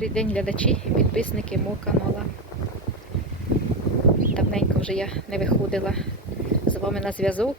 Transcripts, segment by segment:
Добрий день, глядачі підписники мого каналу. Давненько вже я не виходила з вами на зв'язок.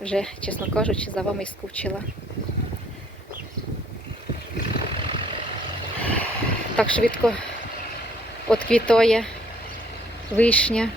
Вже, чесно кажучи, за вами скучила. Так швидко отквітає вишня.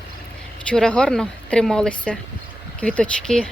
Вчора гарно трималися квіточки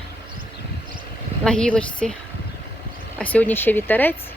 на гілочці, а сьогодні ще вітерець.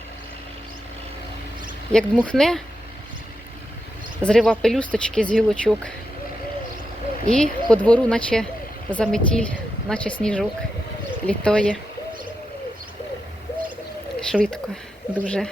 Як дмухне, зрива пелюсточки з гілочок. І по двору, наче заметіль, наче сніжок літає. Швидко, дуже.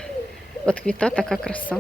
От квіта така краса.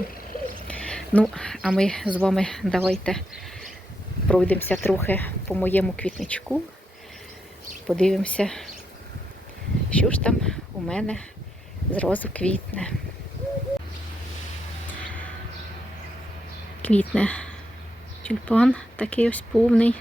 Ну, а ми з вами давайте пройдемося трохи по моєму квітничку. Подивимося, що ж там у мене зразу квітне. Квітне. Тюльпан такий ось повний.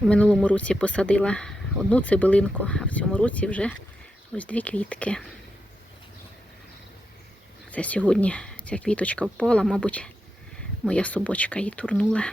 В минулому році посадила одну цибулинку, а в цьому році вже ось дві квітки. Це сьогодні ця квіточка впала, мабуть, моя собачка її турнула.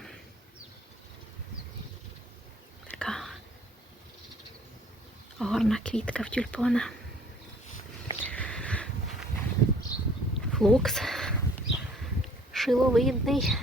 Така гарна квітка в тюльпана. Флокс шиловидний,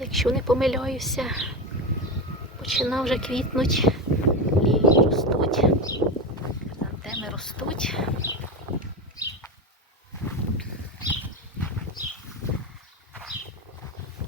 якщо не помиляюся, починав вже квітнуть і ростуть. Хризантеми ростуть.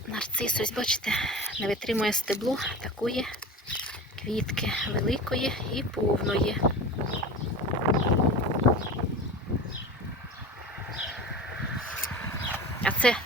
Нарцис, ось бачите, не витримує стебло такої квітки великої і повної. А це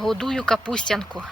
годую капустянку,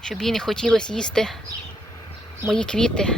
щоб їй не хотілося їсти мої квіти.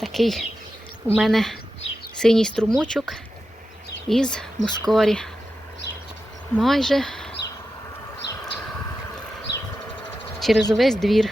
Такий у мене синій струмочок із мускарі. Майже через увесь двір.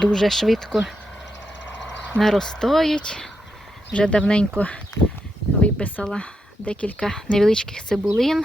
Дуже швидко наростають. Вже давненько виписала декілька невеличких цибулин.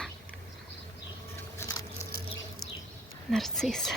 Нарцис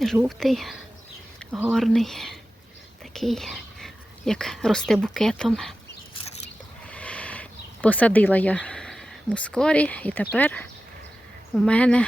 жовтий, гарний, такий, як росте букетом. Посадила я мускорі і тепер у мене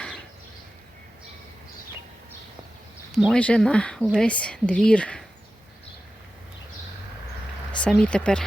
майже на весь двір. Самі тепер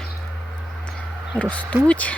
ростуть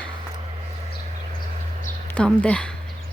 там, де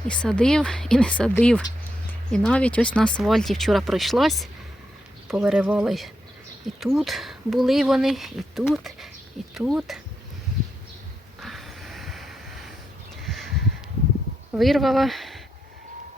і садив, і не садив. І навіть ось на асфальті вчора пройшлась, повиривала і тут були вони, і тут, і тут. Вирвала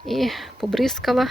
і побризкала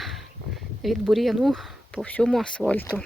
від бур'яну по всьому асфальту.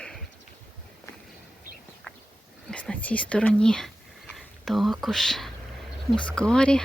Ось на цій стороні також мускарі.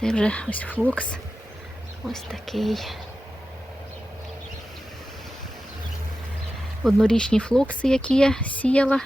Це вже ось флокс. Ось такий. Однорічні флокси, які я сіяла,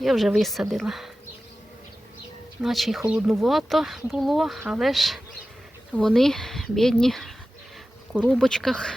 я вже висадила. Наче й холоднувато було, але ж вони бідні в коробочках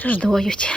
страждають.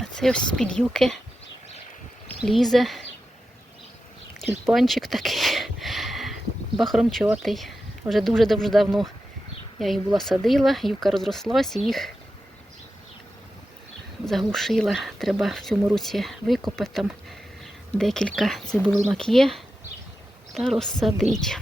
А це ось з-під юки лізе тюльпанчик такий бахромчатий. Вже дуже дуже давно я їх була садила, юка розрослась, їх заглушила. Треба в цьому році викопати там декілька цибулинок є та розсадити.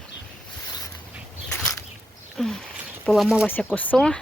Поламалася коса,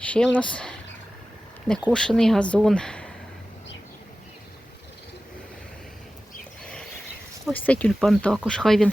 ще в нас некошений газон. Ось цей тюльпан також, хай він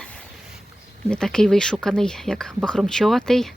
не такий вишуканий, як бахромчатий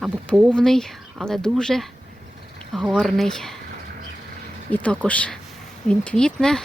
або повний, але дуже гарний. І також він квітне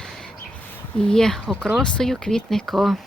і є окрасою квітника.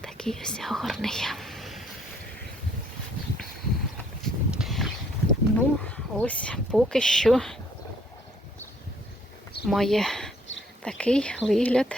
Такий ось гарний. Ну, ось поки що має такий вигляд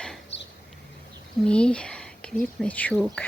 мій квітничок.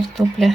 Картопля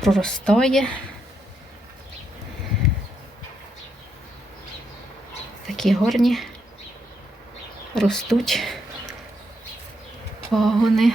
проростає. Такі горні ростуть пагони.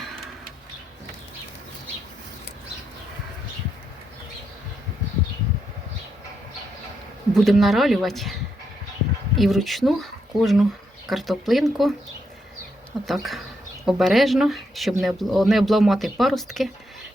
Будемо наралювати і вручну кожну картоплинку, отак обережно, щоб не обламати паростки,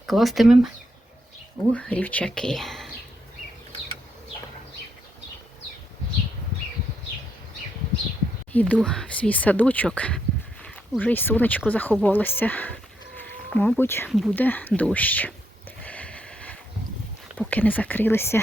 кластимем у рівчаки. Іду в свій садочок, уже й сонечко заховалося. Мабуть, буде дощ. Поки не закрилися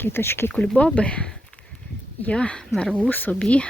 квіточки кульбаби, я нарву собі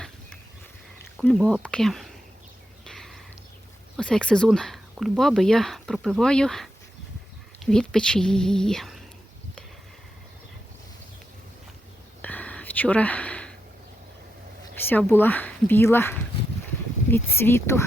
кульбабки. Оце як сезон кульбаби, я пропиваю від печії. Вчора вся була біла від цвіту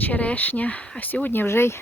черешня, а сьогодні вже й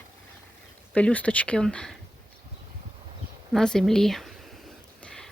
пелюсточки он на землі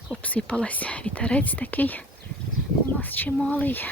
обсипалась. Вітерець такий у нас чималий.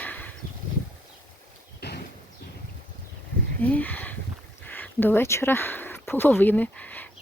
І до вечора половини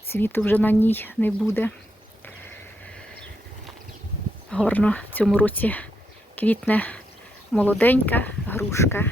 цвіту вже на ній не буде. Гарно в цьому році квітне молоденька грушка.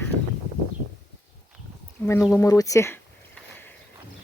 В минулому році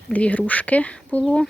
дві грушки було.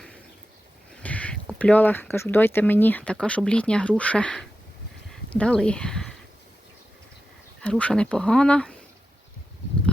Купляла, кажу, дайте мені така, щоб літня груша. Дали. Груша непогана,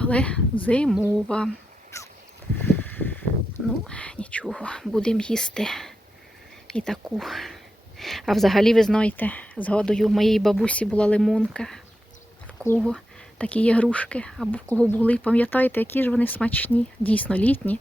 але зимова. Ну, нічого, будемо їсти і таку. А взагалі, ви знаєте, згадую, в моєї бабусі була лимонка. В кого такі є грушки, або в кого були. Пам'ятаєте, які ж вони смачні, дійсно літні,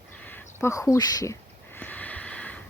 пахущі,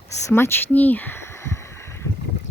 смачні.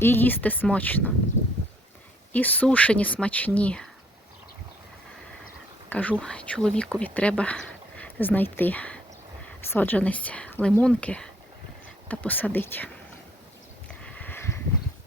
І їсти смачно. І сушені смачні. Кажу, чоловікові треба знайти саджанець лимонки та посадити.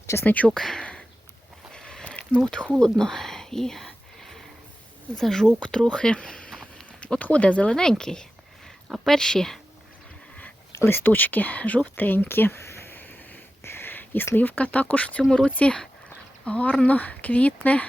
Чесничок. Ну от холодно і зажовк трохи. От ходить зелененький, а перші листочки жовтенькі. І сливка також в цьому році гарно квітне.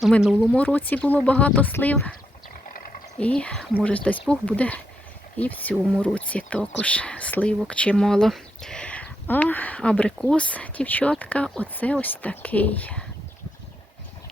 В минулому році було багато слив. І, може, дасть Бог, буде і в цьому році також сливок чимало. А абрикос, дівчатка, оце ось такий.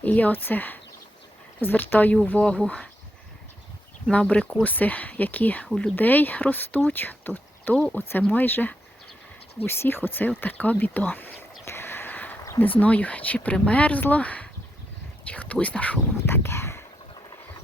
І я оце звертаю увагу на абрикоси, які у людей ростуть, то, то оце майже в усіх оце така біда. Не знаю, чи примерзло, чи хтось знайшов воно таке.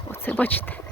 Оце, бачите,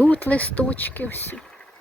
тут листочки ось,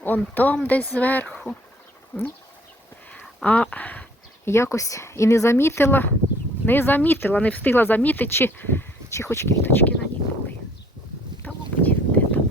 он там десь зверху. Ну, а якось і не замітила, не замітила, не встигла замітити, чи, чи хоч квіточки на ній були. Та, мабуть, де там.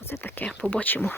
Оце таке, побачимо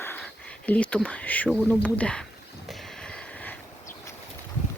літом, що воно буде.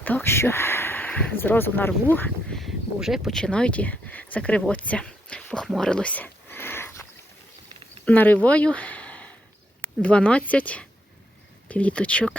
Так що зразу нарву, бо вже починають закриватися, похмарилось. Нариваю 12 квіточок.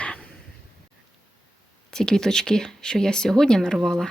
Ці квіточки, що я сьогодні нарвала,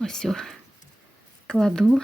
ось кладу,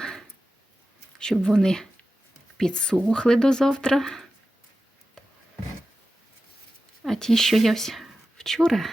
щоб вони підсохли до завтра. А ті, що я ось вчора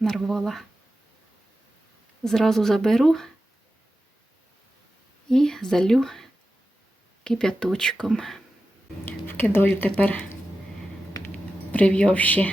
нарвала, зразу заберу і залю кип'яточком. Вкидаю тепер, прив'явши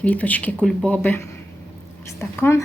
квіточки кульбоби в стакан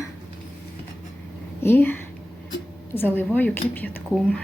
і заливаю кип'ятком.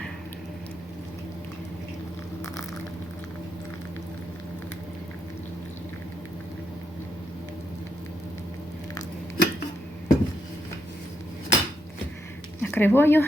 Накриваю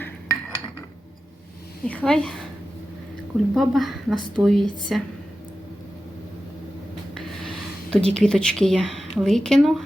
і хай кульбаба настоюється. Тоді квіточки я викину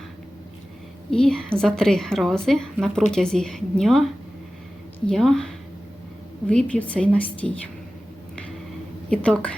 і за три рази на протязі дня я вип'ю цей настій. І так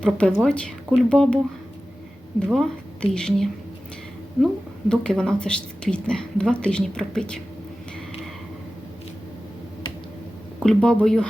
пропивати кульбабу два тижні. Ну, доки вона це ж квітне, два тижні пропить. Кульбабою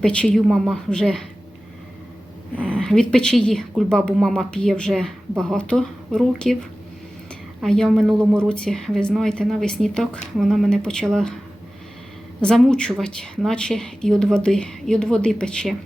печію мама вже е, від печії кульбабу мама п'є вже багато років. А я в минулому році, ви знаєте, навесні так вона мене почала замучувати, наче і від води, і від води пече.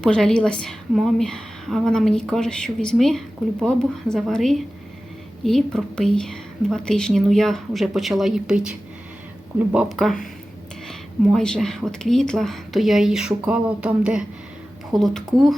Пожалілась мамі, а вона мені каже, що візьми кульбабу, завари і пропий два тижні. Ну, я вже почала її пити. Кульбабка майже отквітла, то я її шукала там, де в холодку,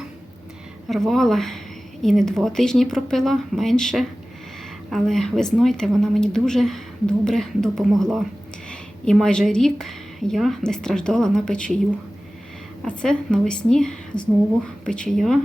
рвала і не два тижні пропила, менше. Але ви знаєте, вона мені дуже добре допомогла. І майже рік я не страждала на печію. А це навесні знову печія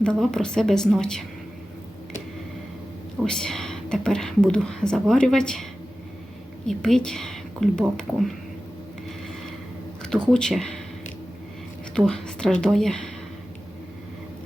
дала про себе знати. Ось тепер буду заварювати і пити кульбабку. Хто хоче, хто страждає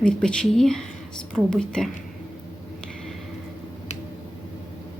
від печії, спробуйте.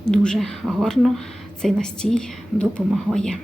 Дуже гарно цей настій допомагає.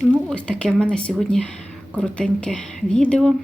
Ну, ось таке в мене сьогодні коротеньке відео.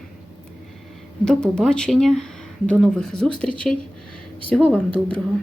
До побачення, до нових зустрічей. Всього вам доброго!